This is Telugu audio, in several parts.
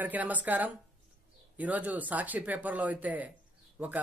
అందరికీ నమస్కారం. ఈరోజు సాక్షి పేపర్లో అయితే ఒక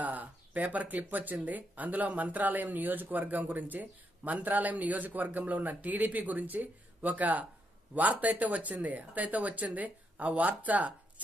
పేపర్ క్లిప్ వచ్చింది. అందులో మంత్రాలయం నియోజకవర్గం గురించి మంత్రాలయం నియోజకవర్గంలో ఉన్న టీడీపీ గురించి ఒక వార్త అయితే వచ్చింది. వార్త అయితే వచ్చింది. ఆ వార్త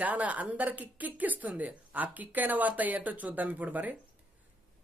చాలా అందరికి కిక్ ఇస్తుంది ఆ కిక్ అయిన వార్త ఏంటో చూద్దాం ఇప్పుడు మరి.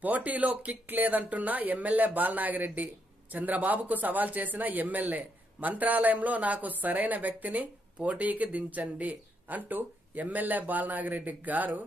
పోటీలో కిక్ లేదంటున్న ఎమ్మెల్యే బాలనాగిరెడ్డి. చంద్రబాబుకు సవాల్ చేసిన ఎమ్మెల్యే మంత్రాలయంలో నాకు సరైన వ్యక్తిని పోటీకి దించండి. అంటూ ఎమ్మెల్యే బాలనాగిరెడ్డి గారు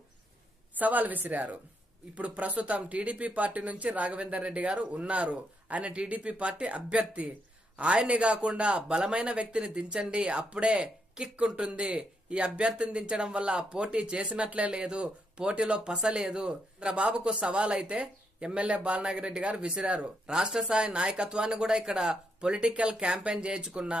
సవాల్ విసిరారు. ఇప్పుడు ప్రస్తుతం టీడీపీ పార్టీ నుంచి రాఘవేందర్ రెడ్డి గారు ఉన్నారు. ఆయన టీడీపీ పార్టీ అభ్యర్థి. ఆయన్ని కాకుండా బలమైన వ్యక్తిని దించండి. అప్పుడే కిక్ ఉంటుంది. ఈ అభ్యర్థిని దించడం వల్ల పోటీ చేసినట్లే లేదు. పోటీలో పసలేదు. చంద్రబాబుకు సవాల్ అయితే ఎమ్మెల్యే బాలనాగిరెడ్డి గారు విసిరారు. రాష్ట్ర స్థాయి నాయకత్వాన్ని కూడా ఇక్కడ పొలిటికల్ క్యాంపెయిన్ చేయించుకున్నా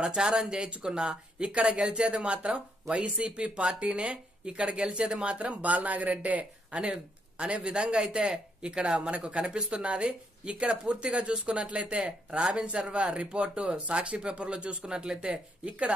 ప్రచారం చేయించుకున్నా ఇక్కడ గెలిచేది మాత్రం వైసీపీ పార్టీనే ఇక్కడ గెలిచేది మాత్రం బాలనాగిరెడ్డే అనే అనే విధంగా అయితే ఇక్కడ మనకు కనిపిస్తున్నది. ఇక్కడ పూర్తిగా చూసుకున్నట్లయితే రాబిన్ శర్మ రిపోర్టు సాక్షి పేపర్లో చూసుకున్నట్లయితే ఇక్కడ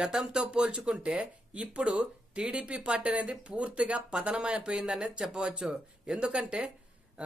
గతంతో పోల్చుకుంటే ఇప్పుడు టీడీపీ పార్టీ అనేది పూర్తిగా పతనమైపోయిందనేది చెప్పవచ్చు. ఎందుకంటే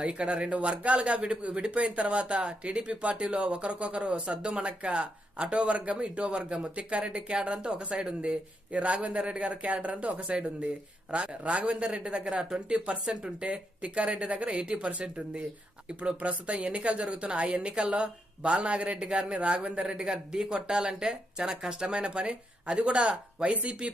ఇక్కడ రెండు వర్గాలుగా విడి విడిపోయిన తర్వాత టీడీపీ పార్టీలో ఒకరికొకరు సద్దు మనక్క అటో వర్గము ఇటో వర్గము. తిక్కారెడ్డి క్యాడర్ అంతా ఒక సైడ్ ఉంది. ఈ రాఘవేందర్ రెడ్డి గారి క్యాడర్ అంతా ఒక సైడ్ ఉంది. రా- రాఘవేందర్ రెడ్డి దగ్గర ట్వంటీ పర్సెంట్ ఉంటే తిక్కారెడ్డి దగ్గర ఎయిటీ పర్సెంట్ ఉంది. ఇప్పుడు ప్రస్తుతం ఎన్నికలు జరుగుతున్న ఆ ఎన్నికల్లో బాలనాగిరెడ్డి గారిని రాఘవేందర్ రెడ్డి గారు ఢీ కొట్టాలంటే చాలా కష్టమైన పని. అది కూడా వైసీపీ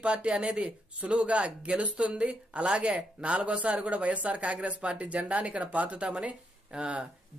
పార్టీ అనేది సులువుగా గెలుస్తుంది. అలాగే నాలుగోసారి కూడా వైఎస్ఆర్ కాంగ్రెస్ పార్టీ జెండాని ఇక్కడ పాతుతామని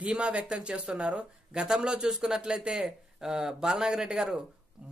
ధీమా వ్యక్తం చేస్తున్నారు. గతంలో చూసుకున్నట్లయితే ఆ, బాలనాగిరెడ్డి గారు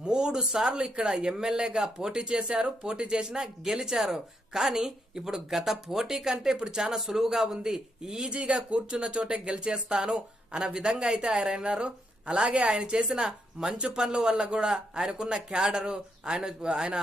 మూడు సార్లు ఇక్కడ ఎమ్మెల్యేగా పోటీ చేశారు పోటీ చేసినా గెలిచారు. కానీ ఇప్పుడు గత పోటీ కంటే ఇప్పుడు చాలా సులువుగా ఉంది. ఈజీగా కూర్చున్న చోటే గెలిచేస్తాను అన్న విధంగా అయితే ఆయన అన్నారు. అలాగే ఆయన చేసిన మంచు పనుల వల్ల కూడా ఆయనకున్న క్యాడరు ఆయన ఆయన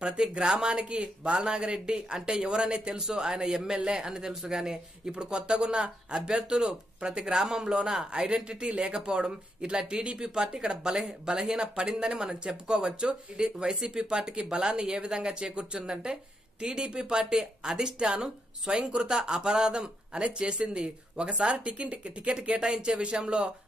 ప్రతి గ్రామానికి బాలనాగరెడ్డి అంటే ఎవరనే తెలుసు ఆయన ఎమ్మెల్యే అని తెలుసు కానీ ఇప్పుడు కొత్తగున్న అభ్యర్థులు ప్రతి గ్రామంలోన ఐడెంటిటీ లేకపోవడం ఇట్లా టీడీపీ పార్టీ ఇక్కడ బల బలహీన పడిందని మనం చెప్పుకోవచ్చు. ఇది వైసీపీ పార్టీకి బలాన్ని ఏ విధంగా చేకూర్చుందంటే టీడీపీ పార్టీ అధిష్టానం స్వయంకృత అపరాధం అనేది చేసింది. ఒకసారి టికెట్ టికెట్ కేటాయించే విషయంలో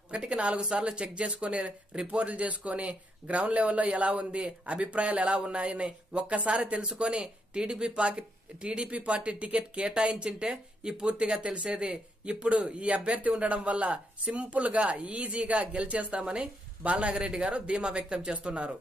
ఒకటికి నాలుగు సార్లు చెక్ చేసుకొని రిపోర్ట్లు చేసుకొని గ్రౌండ్ లెవెల్లో ఎలా ఉంది అభిప్రాయాలు ఎలా ఉన్నాయని ఒక్కసారి తెలుసుకొని TDP party TDP party ticket కేటాయించింటే ఈ పూర్తిగా తెలిసేది. ఇప్పుడు ఈ అభ్యర్థి ఉండడం వల్ల సింపుల్గా ఈజీగా గెలిచేస్తామని బాలనాగరెడ్డి గారు ధీమా వ్యక్తం చేస్తున్నారు.